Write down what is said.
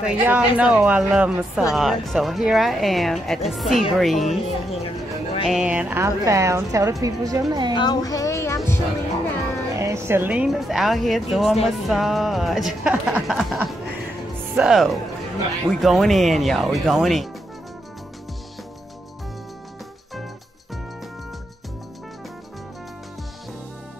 So y'all know I love massage. So here I am at the Seabreeze. And I found, tell the people your name. Oh, hey, I'm Shalina. And Shalina's out here doing massage. so, we going in, y'all. We going in.